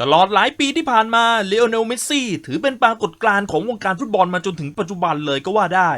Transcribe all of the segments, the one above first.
ตลอดหลายปีที่ผ่านมาเลโอเนลเมสซี่ถือเป็นปรากฏการณ์ของวงการฟุตบอลมาจนถึงปัจจุบันเลยก็ว่าได้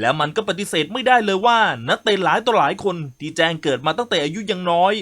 และมันก็ปฏิเสธไม่ได้เลยว่า นักเตะหลายต่อหลายคนที่แจ้งเกิดมาตั้งแต่อายุยังน้อย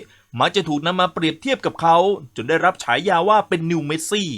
มักจะถูกนำมาเปรียบเทียบกับเขา จนได้รับฉายาว่าเป็นนิวเมสซี่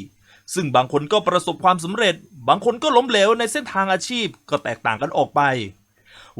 ซึ่งบางคนก็ประสบความสำเร็จ บางคนก็ล้มเหลวในเส้นทางอาชีพก็แตกต่างกันออกไป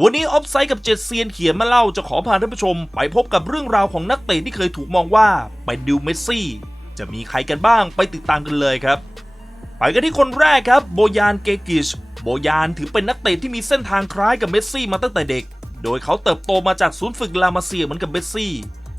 วันนี้ออฟไซด์กับเจ็ดเซียนเขียนมาเล่าจะขอพาท่านผู้ชม ไปพบกับเรื่องราวของนักเตะที่เคยถูกมองว่าเป็นนิวเมสซี่ จะมีใครกันบ้างไปติดตามกันเลยครับ ไปกันที่คนแรกครับโบยานเกกิช โบยานถือเป็นนักเตะที่มีเส้นทางคล้ายกับเมสซี่มาตั้งแต่เด็ก โดยเขาเติบโตมาจากศูนย์ฝึกลามาเซียเหมือนกับเมสซี่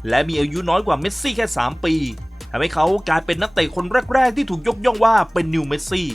และมีอายุน้อยกว่าเมสซี่แค่ 3 ปีทำให้เขากลายเป็นนักเตะคนแรก ๆ ที่ถูกยกย่องว่าเป็นนิวเมสซี่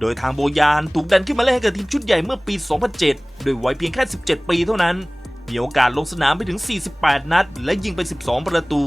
โดยทางโบยานถูกดันขึ้นมาเล่นให้กับทีมชุดใหญ่เมื่อปี 2007 โดยวัยเพียงแค่ 17 ปีเท่านั้น มีโอกาสลงสนามไปถึง 48 นัด และยิงไป 12 ประตู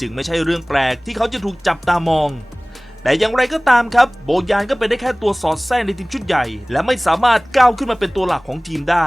จึงไม่ใช่เรื่องแปลกที่เขาจะถูกจับตามอง แต่อย่างไรก็ตามครับ โบยานก็เป็นได้แค่ตัวสอดแทรกในทีมชุดใหญ่ และไม่สามารถก้าวขึ้นมาเป็นตัวหลักของทีมได้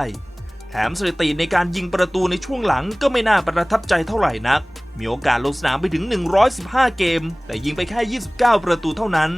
แถมสถิติในการยิงประตูในช่วงหลังก็ไม่น่าประทับใจเท่าไหร่นัก มีโอกาสลงสนามไปถึง 115 เกม แต่ยิงไปแค่ 29 ประตูเท่านั้น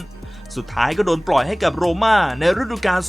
สุดท้ายก็โดนปล่อยให้กับโรม่าในฤดูกาล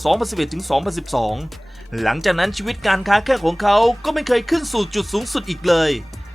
2011-2012 หลังจากนั้นชีวิตการค้าแข้งของเขาก็ไม่เคยขึ้นสู่จุดสูงสุดอีกเลย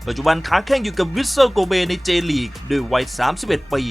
ปัจจุบันค้าแข้งอยู่กับวิสเซอร์โกเบในเจลีกด้วยวัย 31 ปี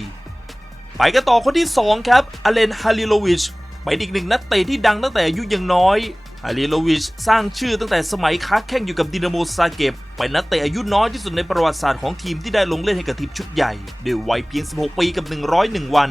ไปกันต่อคนที่ 2 ครับอเลนฮาลิโลวิชเป็นอีกหนึ่งนักเตะที่ดังตั้งแต่อายุยังน้อยฮาลิโลวิชสร้างชื่อตั้งแต่สมัยค้าแข่งอยู่กับดินาโมซาเก็บเป็นนักเตะอายุน้อยที่สุดในประวัติศาสตร์ของทีมที่ได้ลงเล่นให้กับทีมชุดใหญ่ด้วยวัยเพียง 16 ปีกับ 101 วัน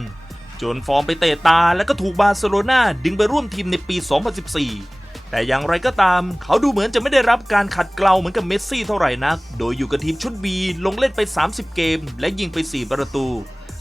จนฟอร์มไปเตะตาแล้วก็ถูกบาร์เซโลนาดึงไปร่วมทีมในปี 2014 แต่อย่างไรก็ตาม เขาดูเหมือนจะไม่ได้รับการขัดเกลาเหมือนกับเมสซี่เท่าไหร่นัก โดยอยู่กับทีมชุดบีลงเล่นไป 30 เกม และยิงไป 4 ประตู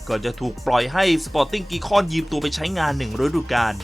ก่อนจะถูกปล่อยให้สปอร์ติ้งกีคอนยืมตัวไปใช้งานหนึ่งฤดูกาล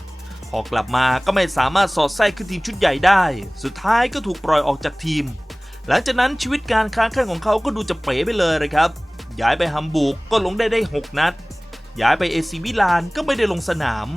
พอกลับมาก็ไม่สามารถสอดแทรกขึ้นทีมชุดใหญ่ได้ สุดท้ายก็ถูกปล่อยออกจากทีม หลังจากนั้นชีวิตการค้าแข่งของเขาก็ดูจะเป๋ไปเลยนะครับ ย้ายไปฮัมบูร์กก็ลงได้ได้ 6 นัด ย้ายไปเอซิมิลานก็ไม่ได้ลงสนาม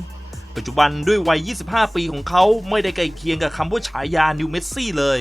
ปัจจุบันด้วยวัย 25 ปีของเขาไม่ได้ใกล้เคียงกับคำว่าฉายานิวเมสซี่เลย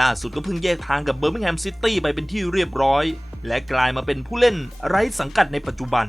ล่าสุดก็เพิ่งแยกทางกับเบอร์มิงแฮมซิตี้ไปเป็นที่เรียบร้อย และกลายมาเป็นผู้เล่นไร้สังกัดในปัจจุบัน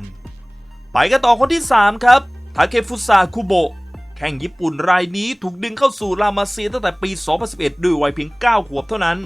ไปกันต่อคนที่ 3 ครับทาเคฟุซาคุโบะแข่งญี่ปุ่นรายนี้ถูกดึงเข้าสู่รามาเซียตั้งแต่ปี 2011 ด้วยวัยเพียง 9 ขวบเท่านั้น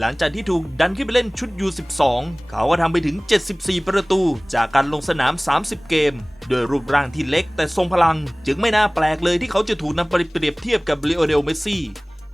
หลังจากที่ถูกดันขึ้นไปเล่นชุด U12 เขาก็ทำไปถึง 74 ประตูจากการลงสนาม 30 เกมโดยรูปร่างที่เล็กแต่ทรงพลัง จึงไม่น่าแปลกเลยที่เขาจะถูกนำไปเปรียบเทียบกับลีโอเนลเมสซี่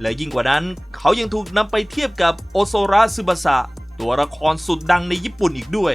และยิ่งกว่านั้น เขายังถูกนำไปเทียบกับโอโซระซึบาสะตัวละครสุดดังในญี่ปุ่นอีกด้วย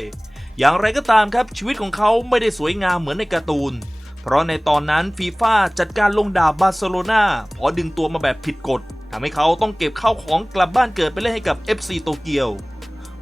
อย่างไรก็ตามครับชีวิตของเขาไม่ได้สวยงามเหมือนในการ์ตูน เพราะในตอนนั้นฟีฟ่าจัดการลงดาบบาร์เซโลนาพอดึงตัวมาแบบผิดกฎ ทำให้เขาต้องเก็บข้าวของกลับบ้านเกิดไปเล่นให้กับ FC โตเกียว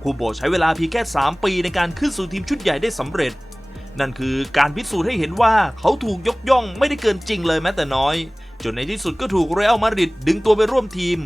คูโบใช้เวลาเพียงแค่ 3 ปีในการขึ้นสู่ทีมชุดใหญ่ได้สำเร็จ นั่นคือการพิสูจน์ให้เห็นว่าเขาถูกยกย่องไม่ได้เกินจริงเลยแม้แต่น้อย จนในที่สุดก็ถูกเรอัลมาดริดดึงตัวไปร่วมทีม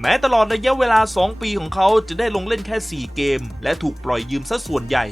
แม้ตลอดระยะเวลา 2 ปีของเขาจะได้ลงเล่นแค่ 4 เกม และถูกปล่อยยืมซะส่วนใหญ่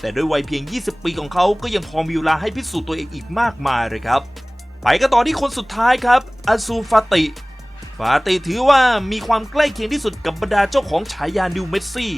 แต่ด้วยวัยเพียง 20 ปีของเขาก็ยังพอมีเวลาให้พิสูจน์ตัวเองอีกมากมายเลยครับไปกันต่อที่คนสุดท้ายครับอาซูฟาติ ฟาติถือว่ามีความใกล้เคียงที่สุดกับบรรดาเจ้าของฉายานิวเมสซี่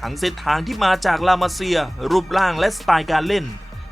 ทั้งเส้นทางที่มาจากลามาเซีย รูปร่างและสไตล์การเล่น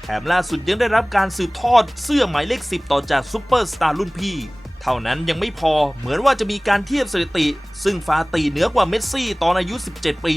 แถมล่าสุดยังได้รับการสืบทอดเสื้อหมายเลข 10 ต่อจากซูเปอร์สตาร์รุ่นพี่ เท่านั้นยังไม่พอเหมือนว่าจะมีการเทียบสถิติ ซึ่งฟาติเหนือกว่าเมสซี่ตอนอายุ 17 ปี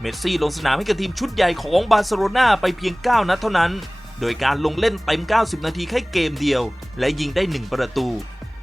เมสซี่ลงสนามให้กับทีมชุดใหญ่ของบาร์เซโลนาไปเพียง 9 นัดเท่านั้น โดยการลงเล่นเต็ม 90 นาทีแค่เกมเดียว และยิงได้ 1 ประตู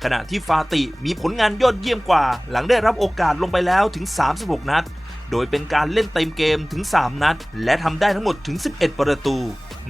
ขณะที่ฟาติมีผลงานยอดเยี่ยมกว่า หลังได้รับโอกาสลงไปแล้วถึง 36 นัด โดยเป็นการเล่นเต็มเกมถึง 3 นัด และทำได้ทั้งหมดถึง 11 ประตู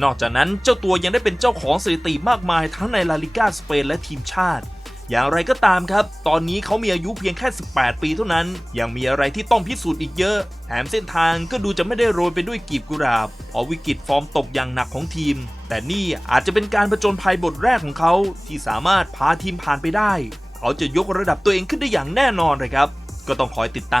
นอกจากนั้นเจ้าตัวยังได้เป็นเจ้าของสถิติมากมายทั้งในลาลิก้าสเปนและทีมชาติ อย่างไรก็ตามครับ ตอนนี้เขามีอายุเพียงแค่ 18 ปีเท่านั้น ยังมีอะไรที่ต้องพิสูจน์อีกเยอะ แถมเส้นทางก็ดูจะไม่ได้โรยไปด้วยกีบกุหลาบเพราะวิกฤตฟอร์มตกอย่างหนักของทีม แต่นี่อาจจะเป็นการผจญภัยบทแรกของเขาที่สามารถพาทีมผ่านไปได้ เขาจะยกระดับตัวเองขึ้นได้อย่างแน่นอนเลยครับ ก็ต้องคอยติดตา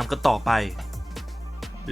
มกันต่อไป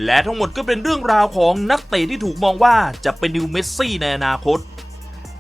และทั้งหมดก็เป็นเรื่องราวของนักเตะที่ถูกมองว่าจะเป็นนิวเมสซี่ในอนาคต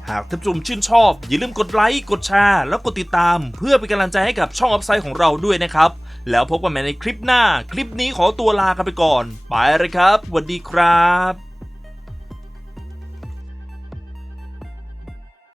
หากท่านผู้ชมชื่นชอบ อย่าลืมกดไลค์กดแชร์แล้วกดติดตาม เพื่อเป็นกำลังใจให้กับช่องอัพไซด์ของเราด้วยนะครับ แล้วพบกันใหม่ในคลิปหน้า คลิปนี้ขอตัวลากันไปก่อน ไปเลยครับสวัสดีครับ